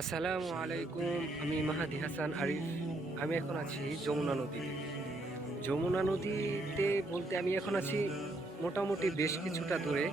আসসালামু আলাইকুম, আমি মাহাদি হাসান আরিফ। আমি এখন আছি যমুনা নদীতে যমুনা নদীতে বলতে আমি এখন আছি মোটামুটি বেশ কিছুটা দূরে,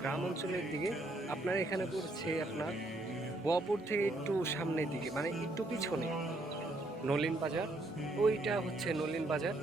গ্রাম অঞ্চলের দিকে। আপনার এখানে পড়ছে আপনার বপুর থেকে একটু সামনের দিকে মানে একটু পিছনে। নলিন বাজার, ওইটা হচ্ছে নলিন বাজার।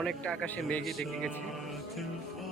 অনেকটা আকাশে মেঘে দেখে গেছে।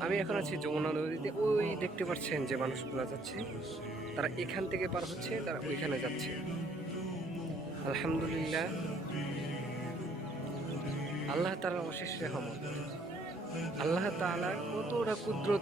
আমি এখন আছি যমুনা নদীতে, ওই দেখতে পাচ্ছেন যে মানুষগুলো যাচ্ছে। তারা এখান থেকে পার হচ্ছে, তারা ওইখানে যাচ্ছে। আলহামদুলিল্লাহ। আল্লাহ তাআলার অশেষ রহমত। আল্লাহ তাআলার কতটা কুদরত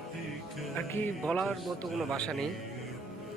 আর কি বলার মতো কোনো ভাষা নেই।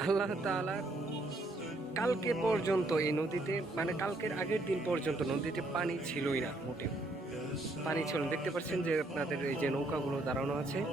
আল্লাহ তাআলা কালকে পর্যন্ত এই নদীতে মানে কালকের আগের দিন পর্যন্ত নদীতে পানি ছিলই না মোটেও। পানি ছিল। দেখতে পাচ্ছেন যে আপনাদের এই যে নৌকাগুলো দাঁড়ানো আছে,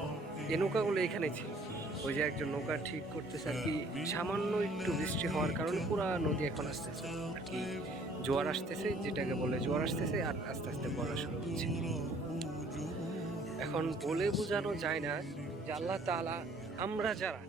এই নৌকাগুলো এখানে ছিল। ওই যে একজন নৌকা ঠিক করতেছে আর কি সামান্য একটু বৃষ্টি হওয়ার কারণে পুরা নদী এখন আসতেছে। আর কি জোয়ার আসতেছে যেটাকে বলে জোয়ার আসতেছে আর আস্তে আস্তে বলা শুরু হচ্ছে এখন বলে বোঝানো যায় না যে আল্লাহ তাআলা আমরা যারা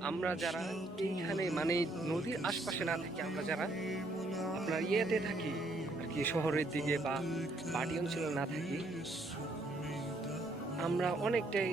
আমরা যারা এইখানে মানে নদীর আশপাশে না থাকি আমরা যারা আপনার ইয়েতে থাকি আর কি শহরের দিকে বা বাড়ি অঞ্চলে না থাকি আমরা অনেকটাই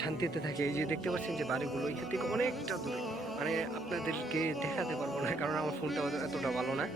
শান্তিতে থাকে। এই যে দেখতে পাচ্ছেন যে বাড়িগুলো, এখান থেকে অনেকটা দূরে। মানে আপনাদেরকে দেখাতে পারব না, কারণ আমার ফোনটা এতটা ভালো না।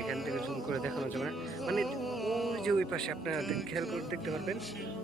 এখান থেকে জুম করে দেখানো যাবে না। মানে ওই যে ওই পাশে আপনারা খেয়াল করে দেখতে পারবেন,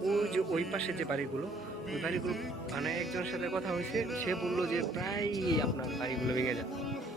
ওই যে ওই পাশে যে বাড়িগুলো, ওই বাড়িগুলো মানে একজনের সাথে কথা হয়েছে, সে বলল যে প্রায় আপনার বাড়িগুলো ভেঙে যায়।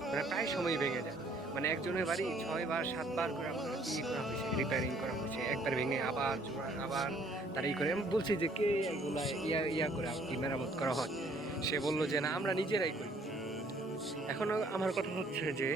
মানে প্রায় সময় ভেঙে যায়। মানে একজনের বাড়ি ছয় বার সাতবার করে আপনার ই করা হয়েছে? রিপেয়ারিং করা হয়েছে, একবার ভেঙে আবার আবার তার ই করে। আমি বলছি যে, কে এগুলা ইয়া ইয়া করে কি মেরামত করা হয়? সে বলল যে, না, আমরা নিজেরাই করি। এখন আমার কথা হচ্ছে যে,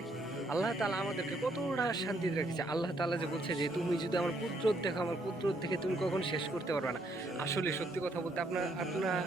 আল্লাহ তালা আমাদেরকে কতটা শান্তিতে রেখেছে। আল্লাহ তালা যে বলছে যে, তুমি যদি আমার কুদরত দেখো, আমার কুদরত দেখে তুমি কখন শেষ করতে পারবে না। আসলে সত্যি কথা বলতে আপনার আপনার,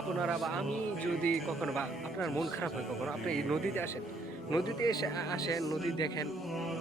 আপনারা বা আমি যদি কখনো বা আপনার মন খারাপ হয় কখনো, আপনি এই নদীতে আসেন নদীতে এসে আসেন, নদী দেখেন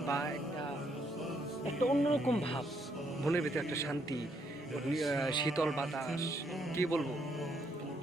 বা একটা একটা অন্যরকম ভাব, মনের ভিতরে একটা শান্তি শীতল বাতাস, কি বলব?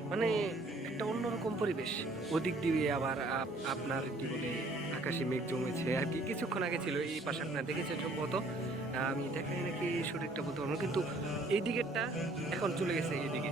মানে একটা অন্যরকম পরিবেশ। ওদিক দিয়ে আবার আপ- আপনার কি বলে আকাশে মেঘ জমেছে, আর কি কিছুক্ষণ আগে ছিল এই পাশে আপনার দেখেছেন সম্ভবত আমি দেখাই নাকি সঠিকটা বলতে পারব কিন্তু এই দিকেরটা এখন চলে গেছে এইদিকে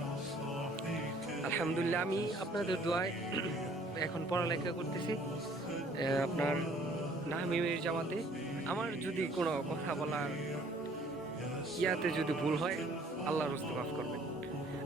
আলহামদুলিল্লাহ, আমি আপনাদের দোয়ায় এখন পড়ালেখা করতেছি। আপনার নামিমের জামাতে? আমার যদি কোনো কথা বলার ইয়াতে যদি ভুল হয়, আল্লাহর হস্তে মাফ করবেন।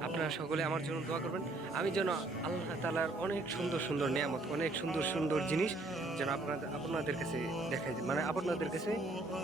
আপনারা সকলে আমার জন্য দোয়া করবেন। আমি যেন আল্লাহ তালার অনেক সুন্দর সুন্দর নিয়ামত, অনেক সুন্দর সুন্দর জিনিস যেন আপনাদের আপনাদের কাছে দেখাই মানে আপনাদের কাছে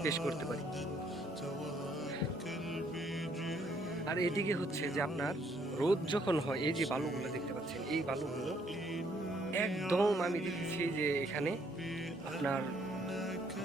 পেশ করতে পারি। আর এদিকে হচ্ছে যে আপনার রোদ যখন হয়, এই যে বালুগুলো দেখতে পাচ্ছেন, এই বালুগুলো একদম আমি দেখেছি যে এখানে আপনার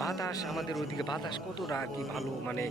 বাতাস, আমাদের ওইদিকে বাতাস কতটা আর কি ভালো মানে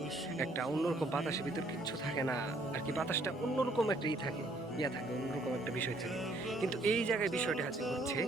একটা অন্যরকম বাতাসের ভিতর কিচ্ছু থাকে না। আর কি বাতাসটা অন্যরকম একটা ই থাকে, ইয়া থাকে, অন্যরকম একটা বিষয় থাকে। কিন্তু এই জায়গায় বিষয়টা আছে হচ্ছে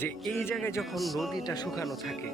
যে এই জায়গায় যখন নদীটা শুকানো থাকে,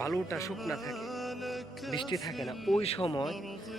বালুটা শুকনা থাকে, বৃষ্টি থাকে না, ওই সময়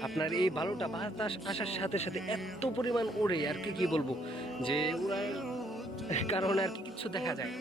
আপনার এই বালুটা বাতাস আসার সাথে সাথে এত পরিমাণ ওড়ে, আর কি কি বলব? যে ওড়ার কারণে আর কি কিচ্ছু দেখা যায় না।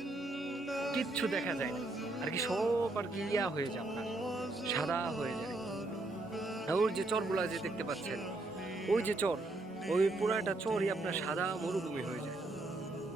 কিচ্ছু দেখা যায় না। আর কি সব আর কি ইয়া হয়ে যায় আপনার, সাদা হয়ে যায়। ওর যে চরগুলা যে দেখতে পাচ্ছেন, ওই যে চর, ওই পুরাটা চরই আপনার সাদা মরুভূমি হয়ে যায়।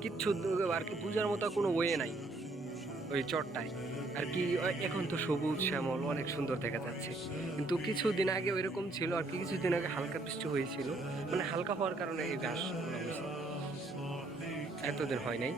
কিচ্ছু আর কি বোঝার মতো কোনো ওয়ে নাই ওই চরটায়। আর কি, এখন তো সবুজ শ্যামল, অনেক সুন্দর দেখা যাচ্ছে। কিন্তু কিছুদিন আগে ওইরকম ছিল, আর কি কিছুদিন আগে হালকা বৃষ্টি হয়েছিল। মানে হালকা হওয়ার কারণে এই ঘাস হয়েছে এতদিন হয় নাই।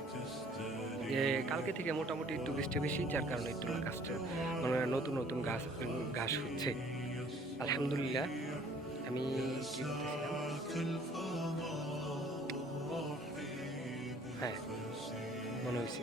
যে কালকে থেকে মোটামুটি একটু বৃষ্টি বেশি, যার কারণে একটু গাছটা মানে নতুন নতুন গাছ ঘাস হচ্ছে। আলহামদুলিল্লাহ, আমি কি হ্যাঁ মনে হয়েছে।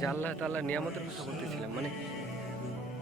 যে আল্লাহ তাল্লাহ নিয়ামতের কথা বলতেছিলাম মানে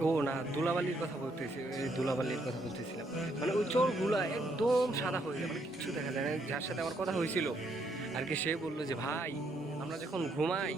ও না দুলাবালির কথা বলতেছি, এই দুলাবালির কথা বলতেছিলাম। মানে ওই চোরগুলা একদম সাদা হয়ে যায় মানে কিচ্ছু দেখা যায় না। যার সাথে আমার কথা হয়েছিল, আর কি সে বলল যে, ভাই, আমরা যখন ঘুমাই,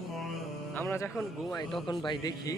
আমরা যখন ঘুমাই, তখন ভাই দেখি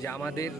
যে আমাদের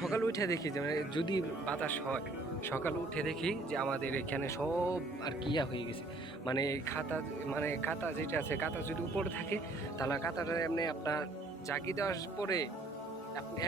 সকাল উঠে দেখি যে মানে যদি বাতাস হয়, সকাল উঠে দেখি যে আমাদের এখানে সব আর কি ইয়া হয়ে গেছে। মানে খাতা মানে কাতা যেটা আছে কাতা যদি উপরে থাকে, তাহলে কাতাটা এমনি আপনার জাগি দেওয়ার পরে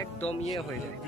একদম ইয়ে হয়ে যায়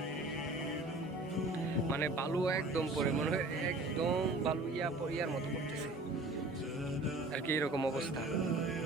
মানে বালু একদম পরে, মনে হয় একদম বালু ইয়া প- ইয়ার মতো করতেছে। আর কি এরকম অবস্থা।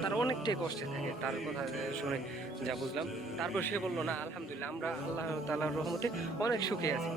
তার অনেকটাই কষ্টে থাকে, তার কথা শুনে যা বুঝলাম। তারপর সে বলল, না, আলহামদুলিল্লাহ, আমরা আল্লাহ তালার রহমতে অনেক সুখে আছি।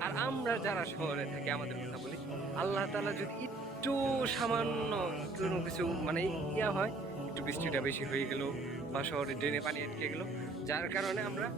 আর আমরা যারা শহরে থাকি, আমাদের কথা বলি, আল্লাহ তালা যদি একটু সামান্য কোনো কিছু মানে ইয়া হয়, একটু বৃষ্টিটা বেশি হয়ে গেল বা শহরে ড্রেনে পানি আটকে গেলো, যার কারণে আমরা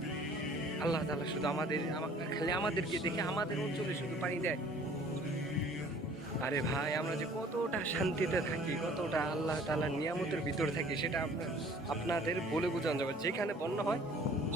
আল্লাহ তালা শুধু আমাদের, আমা- খালি আমাদেরকে দেখে আমাদের অঞ্চলে শুধু পানি দেয়। আরে ভাই, আমরা যে কতটা শান্তিতে থাকি, কতটা আল্লাহ তালার নিয়ামতের ভিতর থাকি, সেটা আপনার আপনাদের বলে বোঝানো যাবে। যেখানে বন্যা হয়,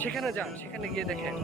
সেখানে যান, সেখানে গিয়ে দেখেন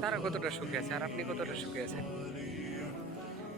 তারা কতটা সুখে আছে, আর আপনি কতটা সুখে আছেন।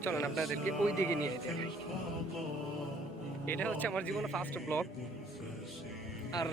চলেন আপনাদেরকে ওই দিকে নিয়ে দেখাই এটা হচ্ছে আমার জীবনে ফার্স্ট ব্লগ আর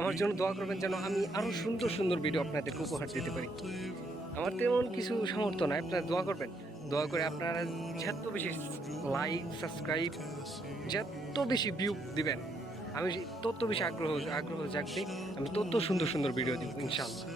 আমার জন্য দোয়া করবেন যেন আমি আরও সুন্দর সুন্দর ভিডিও আপনাদেরকে উপহার দিতে পারি। আমার তেমন কিছু সামর্থ্য নাই, আপনারা দোয়া করবেন। দোয়া করে আপনারা যত বেশি লাইক সাবস্ক্রাইব যত বেশি ভিউ দিবেন, আমি তত বেশি আগ্রহ আগ্রহ জাগবে, আমি তত সুন্দর সুন্দর ভিডিও দিব ইনশাল্লাহ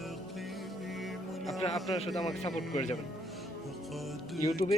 আপনারা আপনারা শুধু আমাকে সাপোর্ট করে যাবেন। ইউটিউবে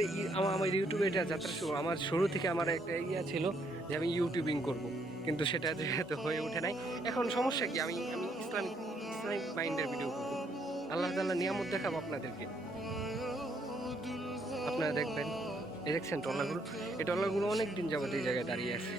আমার ইউটিউবে এটা যাত্রা শুরু, আমার শুরু থেকে আমার একটা ইয়া ছিল যে আমি ইউটিউবিং করব। কিন্তু সেটা যেহেতু হয়ে ওঠে নাই। এখন সমস্যা কি? আমি আমি ইসলামিক ইসলামিক মাইন্ডের ভিডিও করব। আল্লাহ তাল্লাহ নিয়ামত দেখাবো আপনাদেরকে। আপনারা দেখবেন। এই দেখছেন ট্রলারগুলো? এই ট্রলারগুলো অনেক দিন যাবত এই জায়গায় দাঁড়িয়ে আছে।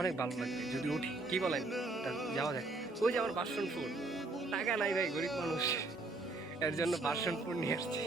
অনেক ভালো লাগবে। যদি উঠি, কি বলেন? যাওয়া যাক। ওই যে আমার বাসনপুর টাকা নাই ভাই, গরিব মানুষ। এর জন্য বাসন ফুল নিয়ে আসছি।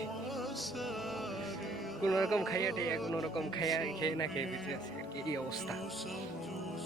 কোনো রকম খাইয়া টেয়া কোনো রকম খাইয়া খেয়ে না খেয়ে বেঁচে আছে আর কি, এই অবস্থা।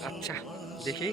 আচ্ছা দেখি।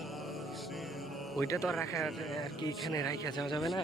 ওইটা তো আর রাখা আর কি এখানে রাখা যাওয়া যাবে না।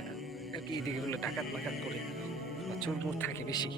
আর কি এদিকে গুলো টাকাত মাকাত করে বা চোর মোর থাকে বেশি।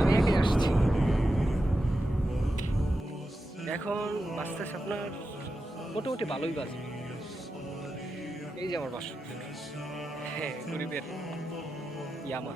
আমি একাই আসছি। এখন বাঁচতেছে আপনার মোটামুটি ভালোই বাজে। এই যে আমার বাসন হ্যাঁ গরিবের ইয়ামা।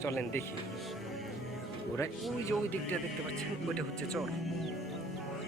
চলেন দেখি। ওরা ওই যে ওই দিকটা দেখতে পাচ্ছেন, ওইটা হচ্ছে চর।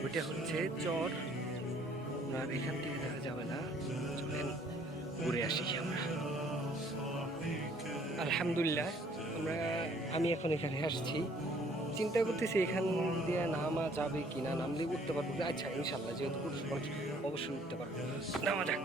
ওইটা হচ্ছে চর। আর এখান থেকে দেখা যাবে না। চলেন, ঘুরে আসি আমরা। আলহামদুলিল্লাহ, আমরা, আমি এখন এখানে আসছি। চিন্তা করতেছি এখান দিয়ে নামা যাবে কি না নামলে উঠতে পারব আচ্ছা ইনশাল্লাহ যেহেতু পুরুষ মানুষ, অবশ্যই উঠতে পারব। নামা যাক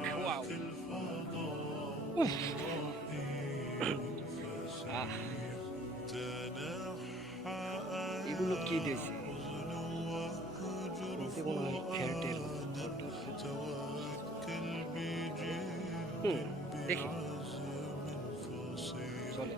এগুলো কি দিয়েছে? দেখি। চলে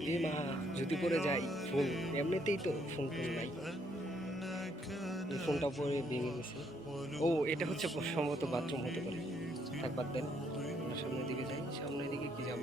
এ মা যদি পরে যাই ফোন এমনিতেই তো ফোন ফোন নাই। ফোনটা পরে ভেঙে গেছে। ও, এটা হচ্ছে সম্ভবত বাথরুম হতে পারে। থাক দেন সামনের দিকে যাই। সামনের দিকে কি যাব?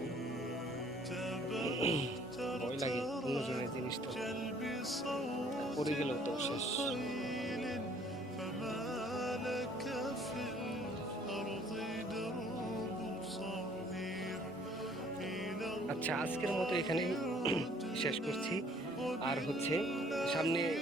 ভয় লাগে, অন্যজনের জিনিস তো। পড়ে গেলেও তো শেষ। আচ্ছা আজকের মতো এখানেই শেষ করছি। আর হচ্ছে, সামনে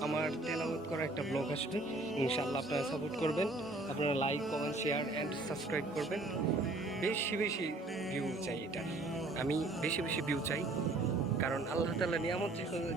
আমার তেলাওয়াত করা একটা ব্লগ আসবে। ইনশাল্লাহ আপনারা সাপোর্ট করবেন। আপনারা like comment share and subscribe করবেন। বেশি বেশি ভিউ চাই এটা। আমি বেশি বেশি ভিউ চাই। কারণ আল্লাহ তাআলা নিয়ামত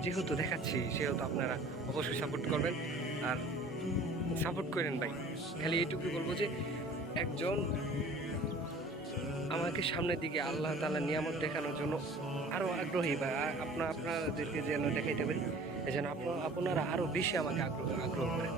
যেহেতু দেখাচ্ছি, সেহেতু আপনারা অবশ্যই সাপোর্ট করবেন। আর সাপোর্ট করেন ভাই। খালি এইটুকু বলব যে, একজন আমাকে সামনের দিকে আল্লাহ তালা নিয়ামত দেখানোর জন্য আরও আগ্রহী বা আ- আপনা, আপনাদেরকে যেন দেখাইতে পারি। যেন আপনার আপনারা আরও বেশি আমাকে আগ্রহ আগ্রহ করেন।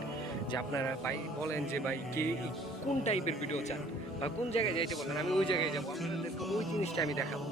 যে আপনারা ভাই বলেন যে ভাই কে, কোন টাইপের ভিডিও চান বা কোন জায়গায় যাইতে বলেন, আমি ওই জায়গায় যাব, আপনাদেরকে ওই জিনিসটা আমি দেখাবো।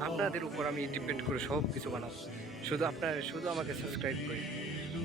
আপনাদের উপর আমি ডিপেন্ড করে সব কিছু বানাবো। শুধু আপনারা শুধু আমাকে সাবস্ক্রাইব করেন,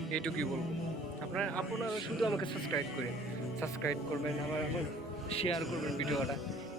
এইটুকুই বলব। আপনারা আপনারা শুধু আমাকে সাবস্ক্রাইব করেন, সাবস্ক্রাইব করবেন, আমার শেয়ার করবেন ভিডিওটা।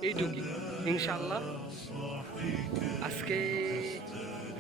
এইটুকু ইনশাল্লাহ আজকে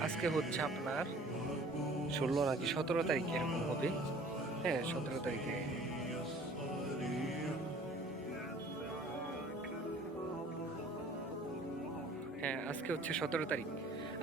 আজকে হচ্ছে আপনার ষোলো নাকি সতেরো তারিখে এরকম হবে। হ্যাঁ সতেরো তারিখে। হ্যাঁ আজকে হচ্ছে সতেরো তারিখ।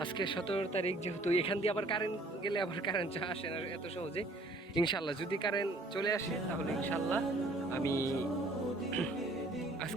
আজকে সতেরো তারিখ যেহেতু, এখান দিয়ে আবার কারেন্ট গেলে আবার কারেন্ট চা আসে না এত সহজে। ইনশাল্লাহ যদি কারেন্ট চলে আসে, তাহলে ইনশাল্লাহ আমি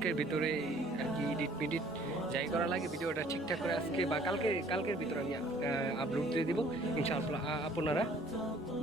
আজকের ভিতরে আর কি এডিট মিডিট যাই করা লাগে, ভিডিওটা ঠিকঠাক করে আজকে বা কালকে, কালকের ভিতরে আমি আপলোড দিয়ে দিব। ইনশাআল্লাহ আপনারা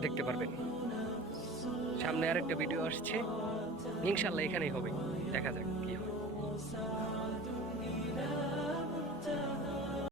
দেখতে পারবেন। সামনে আরেকটা ভিডিও আসছে। ইনশাল্লাহ এখানেই হবে। দেখা যাক কি হয়।